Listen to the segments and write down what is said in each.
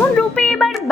มั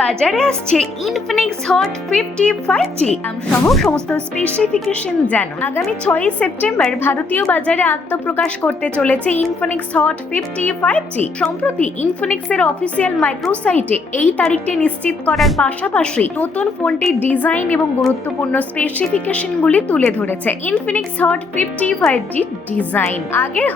বাজারে আসছে Infinix hot fifty five G সহ সমস্ত স্পেসিফিকেশন জানুন। আগামী ছয়ই সেপ্টেম্বর ভারতীয় বাজারে আত্মপ্রকাশ করতে চলেছে Infinix hot fifty five G সম্প্রতি ইনফিনিক্স এর অফিসিয়াল মাইক্রোসাইটে এই তারিখটি নিশ্চিত করার পাশাপাশি নতুন ফোনটির ডিজাইন এবং গুরুত্বপূর্ণ স্পেসিফিকেশনগুলি তুলে ধরেছে Infinix hot fifty five G design আগের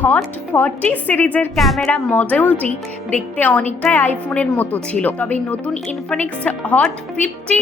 হট ফর্টি সিরিজের ক্যামেরা মডেলটি দেখতে অনেকটাই আইফোনের মতো ছিল। তবে নতুন হট ফিফটি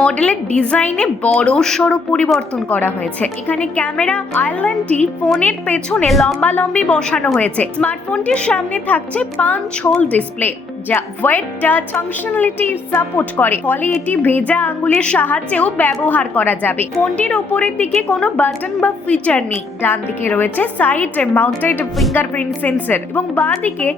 মডেলের ডিজাইনে বড় সড়ো পরিবর্তন করা হয়েছে। এখানে ক্যামেরা আইল্যান্ডটি ফোনের পেছনে লম্বা লম্বি বসানো হয়েছে। স্মার্টফোনটির সামনে থাকছে পাঁচ হোল ডিসপ্লে যা ওয়েট টাচ ফাংশনালিটি সাপোর্ট করে। ফলে এটি ভেজা আঙ্গুলের সাহায্যেও ব্যবহার করা যাবে। ফোনটির ওপরের দিকে কোনো বাটন বা ফিচার নেই। ডান দিকে রয়েছে সাইড মাউন্টেড ফিঙ্গারপ্রিন্ট সেন্সর এবং বাঁ দিকে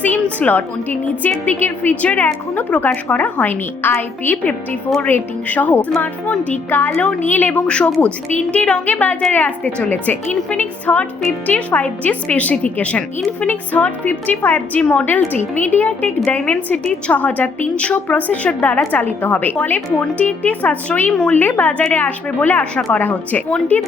সিম স্লট ফোনটির নিচের দিকের ফিচার এখনও প্রকাশ করা হয়নি। আইপি ফিফটি ফোর রেটিং সহ স্মার্টফোনটি কালো, নীল এবং সবুজ তিনটি রঙে বাজারে আসতে চলেছে। Infinix hot fifty five G specification Infinix hot fifty five G মডেলটি মিডিয়াটেক ডাইমেনসিটি ছ হাজার তিনশো প্রসেসর দ্বারা চালিত হবে। ফলে ফোনটি একটি সাশ্রয়ী মূল্যে বাজারে আসবে বলে আশা করা হচ্ছে। ফোনটির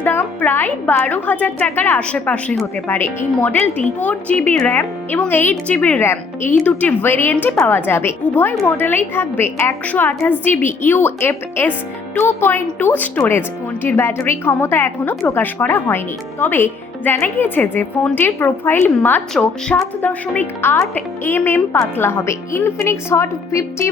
দাম প্রায় বারো হাজার টাকার আশেপাশে হতে পারে। এই মডেলটি ফোর জিবি র্যাম এবং এইট জিবি র্যাম, এই দুটি ভেরিয়েন্টে পাওয়া যাবে। উভয় মডেলেই থাকবে একশো আঠাশ GB UFS two point two storage ফোনটির ব্যাটারি ক্ষমতা এখনও প্রকাশ করা হয়নি। তবে জানা গিয়েছে যে ফোনটির প্রোফাইল মাত্র সাত দশমিক আট এম এম পাতলা হবে। Infinix hot fifty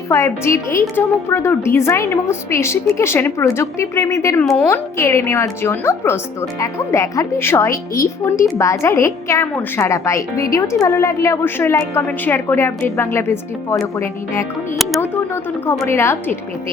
five G এই চমকপ্রদ ডিজাইন এবং স্পেসিফিকেশন প্রযুক্তি প্রেমীদের মন কেড়ে নেওয়ার জন্য প্রস্তুত। এখন দেখার বিষয়, এই ফোনটি বাজারে কেমন সাড়া পায়? ভিডিওটি ভালো লাগলে অবশ্যই লাইক কমেন্ট শেয়ার করে আপডেট বাংলা পেজটি ফলো করে নিন। এখনই নতুন নতুন খবরের আপডেট পেতে।